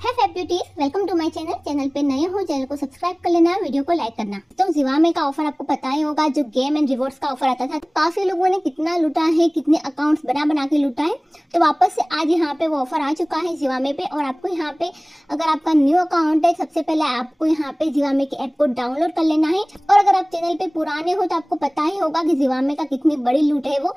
है fab beauties welcome to my channel channel पे नए हो, चैनल को सब्सक्राइब कर लेना, वीडियो को लाइक करना। तो जिवामे का ऑफ़र आपको पता ही होगा, जो गेम एंड रिवॉर्ड्स का ऑफ़र आता था, काफ़ी लोगों ने कितना लूटा है, कितने अकाउंट्स बना बना के लूटा है। तो वापस से आज यहाँ पे वो ऑफ़र आ चुका है जिवामे पे, और आपको यहाँ पे, अगर आपका न्यू अकाउंट है, सबसे पहले आपको यहाँ पे जिवामे की ऐप को डाउनलोड कर लेना है। और अगर आप चैनल पे पुराने हो तो आपको पता ही होगा कि जिवामे का कितनी बड़ी लूट है वो।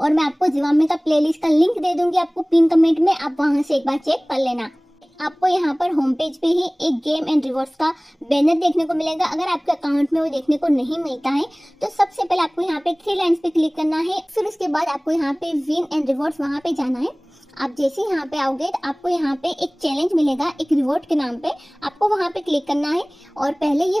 और मैं आपको जिवामे का प्ले का लिंक दे दूँगी आपको पिन कमेंट में, आप वहाँ से एक बार चेक कर लेना। आपको यहाँ पर होम पेज पे ही एक गेम एंड रिवॉर्ड्स का बैनर देखने को मिलेगा। अगर आपके अकाउंट में वो देखने को नहीं मिलता है तो सबसे पहले आपको यहाँ पे थ्री लाइन्स पे क्लिक करना है। फिर उसके बाद आपको यहाँ पे विन एंड रिवॉर्ड्स वहाँ पे जाना है। आप जैसे यहाँ पे आओगे तो आपको यहाँ पे एक चैलेंज मिलेगा, एक रिवॉर्ड के नाम पे। आपको वहाँ पे क्लिक करना है और पहले ये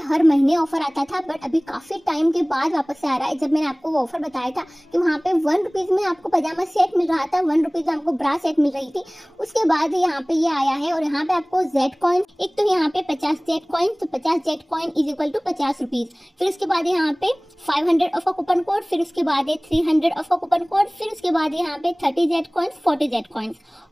हर महीने ऑफ़र आता था बट अभी काफ़ी टाइम के बाद वापस से आ रहा है। जब मैंने आपको वो ऑफ़र बताया था कि वहाँ पे वन रुपीज़ में आपको पजामा सेट मिल रहा था वन रुपीज़ में आपको ब्रा सेट मिल रही थी, उसके बाद यहाँ पे ये आया है और यहाँ पे आपको जेड कॉइन एक तो यहाँ पे पचास जेड कॉइन तो पचास Z coin is equal to पचास रुपीज़ फिर उसके बाद यहाँ पे फाइव हंड्रेड ऑफ़ का कूपन कोड फिर उसके बाद थ्री हंड्रेड ऑफ़ का कूपन कोड फिर उसके बाद यहाँ पे thirty Z coins forty Z coins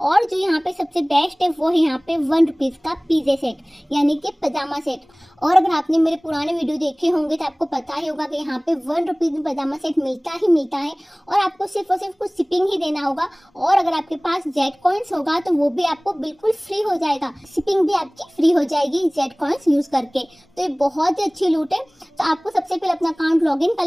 और जो यहाँ पे सबसे बेस्ट है, वो है यहाँ पे वन रुपीज़ का पीजे सेट यानी कि पजामा सेट और अगर आपने मेरे पुराने वीडियो देखे होंगे तो आपको पता ही होगा कि यहाँ पे वन रुपीज़ में पजामा सेट मिलता ही मिलता है. और आपको सिर्फ़ और सिर्फ़ कुछ शिपिंग ही देना होगा. और अगर आपके पास जेड कॉइन्स होगा तो वो भी आपको बिल्कुल फ्री हो जाएगा. शिपिंग भी आपकी फ्री हो जाएगी जेड कॉइन्स यूज़ करके. तो ये बहुत ही अच्छी लूट है. तो आपको सबसे पहले अपना अकाउंट लॉग कर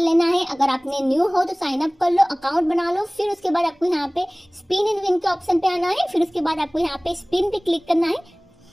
लेना है। अगर आपने न्यू हो तो साइन अप कर लो अकाउंट बना लो, फिर उसके बाद आपको यहाँ पे स्पिन इन विन के ऑप्शन पे आना है, फिर उसके बाद आपको यहाँ पे स्पिन पे क्लिक करना है।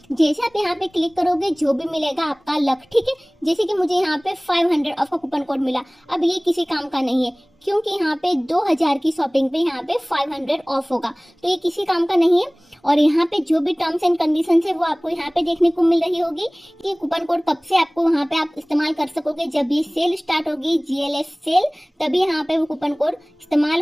जैसे आप यहाँ पे क्लिक करोगे, जो भी मिलेगा आपका लक ठीक है? जैसे कि मुझे यहाँ पे 500 ऑफ़ का कूपन कोड मिला। अब ये किसी काम का नहीं है, क्योंकि यहाँ पे 2000 की शॉपिंग पे यहाँ पे 500 ऑफ़ होगा। तो ये किसी काम का नहीं है। और यहाँ पे जो भी टर्म्स एंड कंडीशन है, वो आपको यहाँ पे देखने को मिल रही होगी कि कूपन कोड कब से आपको वहाँ पे आप इस्तेमाल कर सकोगे। जब ये सेल स्टार्ट होगी GLS सेल तभी यहाँ पे वो कूपन कोड इस्तेमाल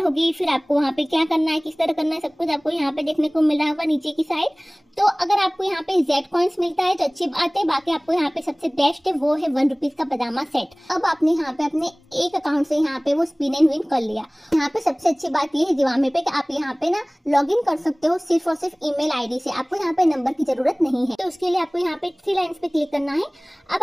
होगी। फिर आपको वहाँ पे क्या करना है, किस तरह करना है, सब कुछ आपको यहाँ पे देखने को मिल रहा होगा नीचे की साइड तो अगर आपको यहाँ पे जेड कॉइन्स मिलता है तो अच्छी बात है बाकी आपको यहाँ पे सबसे बेस्ट है वो है वन रुपीज़ का पजामा सेट अब आपने यहाँ पे अपने एक अकाउंट से यहाँ पे वो स्पिन एंड विन कर लिया यहाँ पे सबसे अच्छी बात ये है जिवामे पे कि आप यहाँ पे ना लॉग इन कर सकते हो सिर्फ़ और सिर्फ़ ईमेल आईडी से आपको यहाँ पे नंबर की ज़रूरत नहीं है तो उसके लिए आपको यहाँ पे थ्री लाइन पे क्लिक करना है अब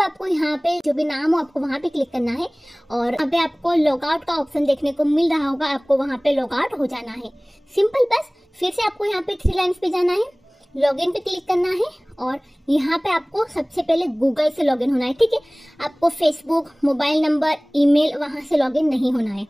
आपको यहाँ पे जो भी नाम हो आपको वहाँ पे क्लिक करना है और यहाँ पे आपको लॉग आउट का ऑप्शन देखने को मिल रहा होगा आपको वहाँ पे लॉग आउट हो जाना है सिंपल बस फिर से आपको यहाँ पे थ्री लाइन पे जाना है लॉगिन पे क्लिक करना है और यहाँ पे आपको सबसे पहले गूगल से लॉगिन होना है, ठीक है? आपको फेसबुक मोबाइल नंबर ईमेल वहाँ से लॉगिन नहीं होना है।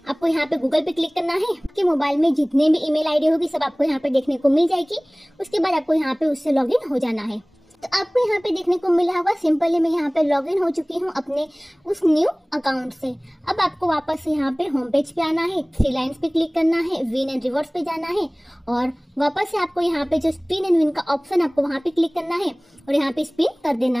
आपको यहाँ पे गूगल पे क्लिक करना है। आपके मोबाइल में जितने भी ईमेल आईडी होगी, सब आपको यहाँ पे देखने को मिल जाएगी। उसके बाद आपको यहाँ पे उससे लॉगिन हो जाना है। तो आपको यहाँ पे देखने को मिला होगा, सिंपली मैं यहाँ पे लॉगिन हो चुकी हूँ अपने उस न्यू अकाउंट से। अब आपको वापस यहाँ पे होम पेज पे आना है थ्री लाइन्स पे क्लिक करना है विन एंड रिवर्स पे जाना है और वापस से आपको यहाँ पे जो स्पिन एंड विन का ऑप्शन आपको वहाँ पे क्लिक करना है और यहाँ पे स्पिन कर देना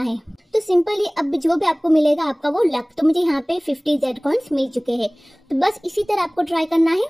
है। तो सिंपली अब जो भी आपको मिलेगा, आपका वो लक तो मुझे यहाँ पे फिफ्टी जेड कॉइन्स मिल चुके हैं। तो बस इसी तरह आपको ट्राई करना है।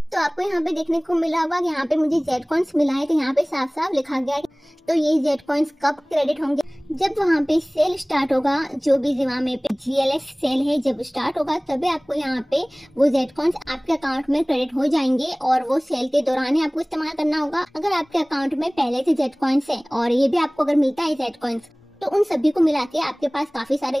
तो आपको यहाँ पे देखने को मिला होगा, यहाँ पे मुझे जेड कॉइन्स मिला है तो यहाँ पे साफ़ साफ़ लिखा गया है। तो ये जेड कॉइन्स कब क्रेडिट होंगे? जब वहाँ पे सेल स्टार्ट होगा, जो भी जिवामे पे जीएलएस सेल है, जब स्टार्ट होगा, तभी आपको यहाँ पे वो जेड कॉइन्स आपके अकाउंट में क्रेडिट हो जाएँगे और वो सेल के दौरान ही आपको इस्तेमाल करना होगा। अगर आपके अकाउंट में पहले से जेड कॉइन्स है और ये भी आपको अगर मिलता है जेड कॉइन्स तो उन सभी को मिला के आपके पास काफ़ी सारे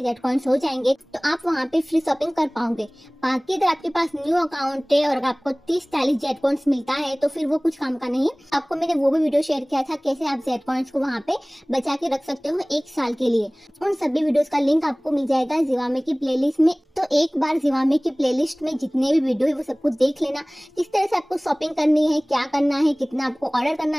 जेट कॉइन्स हो जाएँगे। तो आप वहाँ पे फ्री शॉपिंग कर पाओगे। बाकी अगर आपके पास न्यू अकाउंट है और आपको तीस चालीस जेट कॉइन्स मिलता है तो फिर वो कुछ काम का नहीं आपको मैंने वो भी वीडियो शेयर किया था, कैसे आप जेट कॉइन्स को वहाँ पे बचा के रख सकते हो एक साल के लिए। उन सभी वीडियोस का लिंक आपको मिल जाएगा जिवामे की प्लेलिस्ट में। तो एक बार जिवामे की प्लेलिस्ट में जितने भी वीडियो है, वो सब कुछ देख लेना। किस तरह से आपको शॉपिंग करनी है, क्या करना है, कितना आपको ऑर्डर करना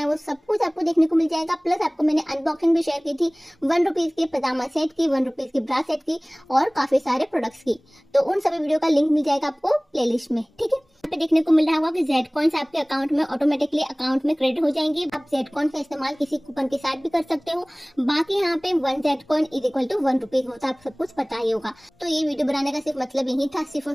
है, वो सब कुछ आपको देखने को मिल जाएगा। प्लस आपको मैंने अनबॉक्सिंग भी शेयर की थी। वन रुपीज़ के पजामा सेट की वन रुपीज़ की ब्रा सेट की और काफ़ी सारे प्रोडक्ट्स की। तो उन सभी वीडियो का लिंक मिल जाएगा आपको प्लेलिस्ट में, ठीक है? पे देखने को मिल रहा होगा कि जेड कॉइन्स आपके अकाउंट में ऑटोमेटिकली अकाउंट में क्रेडिट हो जाएँगे। आप जेड कॉइन का इस्तेमाल किसी कूपन के साथ भी कर सकते हो। बाकी यहाँ पे one Z coin is equal to one rupees होता आप सब कुछ पता ही होगा। तो ये वीडियो बनाने का सिर्फ़ मतलब यही था, सिर्फ़ और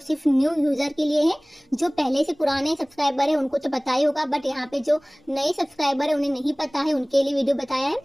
सिर्फ़ न्यू यूज़र के लिए है। जो पहले से पुराने सब्सक्राइबर है, उनको तो पता ही होगा बट यहाँ पे जो नए सब्सक्राइबर है, उन्हें नहीं पता है, उनके लिए वीडियो बताया है।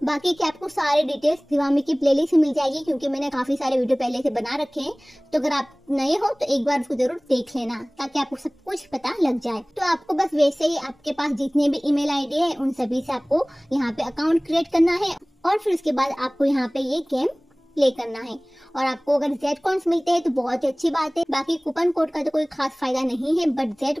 बाकी की आपको सारे डिटेल्स दिवामी की प्ले प्लेलिस्ट मिल जाएगी, क्योंकि मैंने काफ़ी सारे वीडियो पहले से बना रखे हैं। तो अगर आप नए हो तो एक बार उसको ज़रूर देख लेना, ताकि आपको सब कुछ पता लग जाए। तो आपको बस वैसे ही आपके पास जितने भी ईमेल आईडी है, उन सभी से आपको यहाँ पे अकाउंट क्रिएट करना है। और फिर उसके बाद आपको यहाँ पे ये गेम प्ले करना है। और आपको अगर जेड कॉइन्स मिलते हैं तो बहुत ही अच्छी बात है। बाकी कूपन कोड का तो कोई खास फ़ायदा नहीं है बट जेड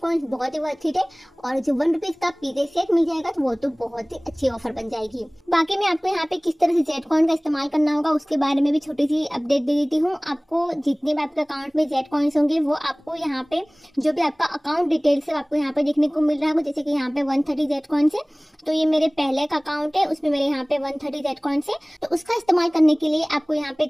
कॉइन्स बहुत ही इट है। और जो वन रुपीज़ का पीजे सेट मिल जाएगा तो वो तो बहुत ही अच्छी ऑफ़र बन जाएगी। बाकी मैं आपको यहाँ पे किस तरह से जेड कॉइन का इस्तेमाल करना होगा, उसके बारे में भी छोटी सी अपडेट दे देती हूँ। आपको जितने भी आपके अकाउंट में जेड कॉइन्स होंगे, वो आपको यहाँ पे जो भी आपका अकाउंट डिटेल्स है, आपको यहाँ पे देखने को मिल रहा है जैसे कि यहाँ पे वन थर्टी जेड कॉइन्स है तो ये मेरे पहले का अकाउंट है, उसमें मेरे यहाँ पे वन थर्टी जेड कॉइन्स है। तो उसका इस्तेमाल करने के लिए आपको यहाँ पे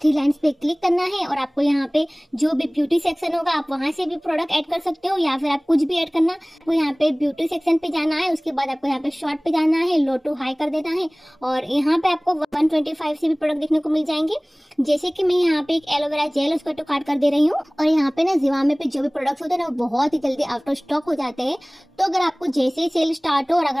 थ्री लाइन्स पे क्लिक करना है और आपको यहाँ पे जो भी ब्यूटी सेक्शन होगा, आप वहाँ से भी प्रोडक्ट ऐड कर सकते हो या फिर आप कुछ भी ऐड करना, आपको यहाँ पे ब्यूटी सेक्शन पे जाना है, उसके बाद आपको यहाँ पे शॉर्ट पे जाना है लो टू हाई कर देना है और यहाँ पे आपको 125 से भी प्रोडक्ट देखने को मिल जाएँगे। जैसे कि मैं यहाँ पे एक एलोवेरा जेल उसको तो काट कर दे रही हूँ और यहाँ पे ना जिवामे पे जो भी प्रोडक्ट्स होते हैं ना, वो बहुत ही जल्दी आउट ऑफ़ स्टॉक हो जाते हैं। तो अगर आपको जैसे ही सेल स्टार्ट हो और अगर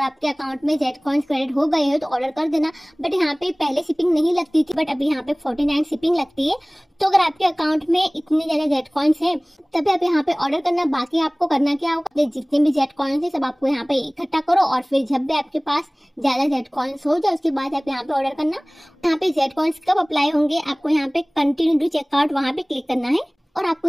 आपके अकाउंट में जेड कॉइन्स क्रेडिट हो गए हो तो ऑर्डर कर देना। बट यहाँ पे पहले शिपिंग नहीं लगती थी बट अभी यहाँ पे फोर्टी नाइन शिपिंग लगती है। तो अगर आपके अकाउंट में इतने ज़्यादा जेट कॉइन्स हैं, तभी आप यहाँ पे ऑर्डर करना, बाकी आपको करना क्या होगा? जितने भी जेट कॉइन्स है, सब आपको यहाँ पे इकट्ठा करो और फिर जब भी आपके पास ज़्यादा जेट कॉइन्स हो जाए, उसके बाद आप यहाँ पे ऑर्डर करना। यहाँ पे जेट कॉइन्स कब अप्लाई होंगे, आपको यहाँ पे कंटिन्यू टू चेकआउट वहाँ पे क्लिक करना है। और आपको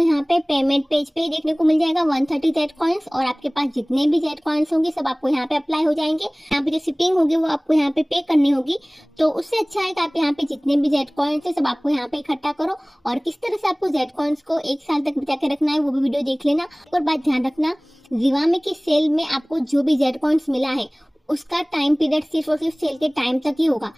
यहाँ पे पेमेंट पेज पे देखने को मिल जाएगा 130 थर्टी जेट कॉइन्स और आपके पास जितने भी जेट कॉइन्स होंगे सब आपको यहाँ पे अप्लाई हो जाएँगे। यहाँ पे जो शिपिंग होगी वो आपको यहाँ पे पे करनी होगी। तो उससे अच्छा है कि आप यहाँ पे जितने भी जेट कॉइन्स है सब आपको यहाँ पे इकट्ठा करो और किस तरह से आपको जेट कॉइन्स को एक साल तक बचा के रखना है वो भी वीडियो देख लेना। और बात ध्यान रखना जिवामे की सेल में आपको जो भी जेट कॉइन्स मिला है उसका टाइम पीरियड सिर्फ़ और सिर्फ़ सेल के टाइम तक ही होगा।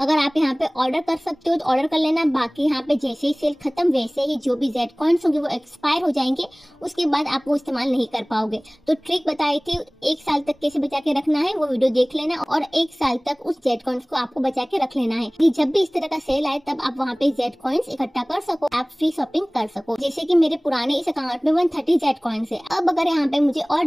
अगर आप यहाँ पे ऑर्डर कर सकते हो तो ऑर्डर कर लेना। बाकी यहाँ पे जैसे ही सेल खत्म, वैसे ही जो भी जेड कॉइन्स होंगे, वो एक्सपायर हो जाएँगे। उसके बाद आप वो इस्तेमाल नहीं कर पाओगे। तो ट्रिक बताई थी, एक साल तक कैसे बचा के रखना है, वो वीडियो देख लेना और एक साल तक उस जेड कॉइन्स को आपको बचा के रख लेना है। कि जब भी इस तरह का सेल आए, तब आप वहाँ पे जेड कॉइन्स इकट्ठा कर सको, आप फ्री शॉपिंग कर सको। जैसे की मेरे पुराने इस अकाउंट में वन थर्टी जेड कॉइन्स है। अब अगर यहाँ पे मुझे और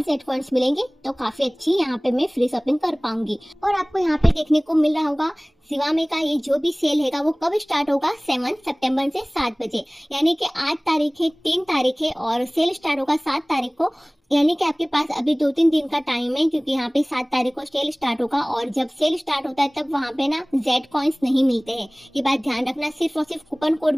जेड कॉइन्स मिलेंगे तो काफ़ी अच्छी यहाँ पे मैं फ्री शॉपिंग कर पाऊँगी। और आपको आपको यहाँ पे देखने को मिल रहा होगा सिवामे का ये जो भी सेल है वो कब स्टार्ट होगा? सेवन सितंबर से सात बजे। यानी कि आठ तारीख है, तीन तारीख है और सेल स्टार्ट होगा सात तारीख को। यानी कि आपके पास अभी दो तीन दिन का टाइम है क्योंकि यहाँ पे सात तारीख को सेल स्टार्ट होगा और जब सेल स्टार्ट होता है तब वहाँ पे ना जेड कॉइन्स नहीं मिलते हैं। ये बात ध्यान रखना, सिर्फ़ और सिर्फ़ कूपन कोड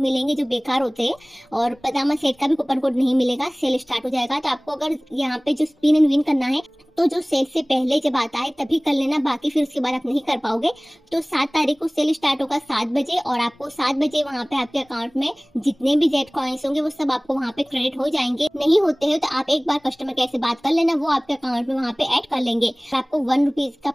मिलेंगे जो बेकार होते हैं और पजामा सेट का भी कूपन कोड नहीं मिलेगा सेल स्टार्ट हो जाएगा। तो आपको अगर यहाँ पे जो स्पिन एंड विन करना है तो जो सेल से पहले जब आता है तभी कर लेना, बाकी फिर उसके बाद आप नहीं कर पाओगे। तो सात तारीख को सेल स्टार्ट होगा सात बजे और आपको सात बजे वहाँ पे आपके अकाउंट में जितने भी जेड कॉइन्स होंगे, वो सब आपको वहाँ पे क्रेडिट हो जाएँगे। नहीं होते हैं तो आप एक बार कस्टमर केयर से बात कर लेना, वो आपके अकाउंट में वहाँ पे ऐड कर लेंगे। आपको वन रुपीज़ का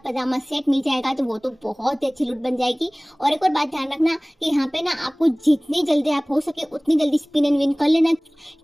पजामा सेट मिल जाएगा तो वो तो बहुत ही अच्छी लुट बन जाएगी। और एक और बात ध्यान रखना कि यहाँ पे ना आपको जितनी जल्दी आप हो सके उतनी जल्दी स्पिन एंड विन कर लेना,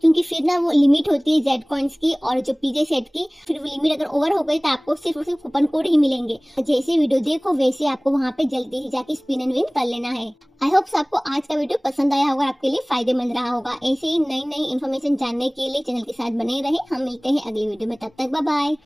क्योंकि फिर ना वो लिमिट होती है जेड कॉइन्स की और जो पीजे सेट की, फिर वो लिमिट अगर ओवर हो गई तो आपको सिर्फ़ और सिर्फ़ कूपन कोड ही मिलेंगे। जैसे वीडियो देखो, वैसे आपको वहाँ पे जल्दी जाके स्पिन एंड विन कर लेना है। आई होप आपको आज का वीडियो पसंद आया होगा, आपके लिए फ़ायदेमंद रहा होगा। ऐसे ही नई नई इन्फॉर्मेशन जानने के लिए चैनल के साथ बने रहे। हम मिलते हैं अगली वीडियो में, तब तक बाय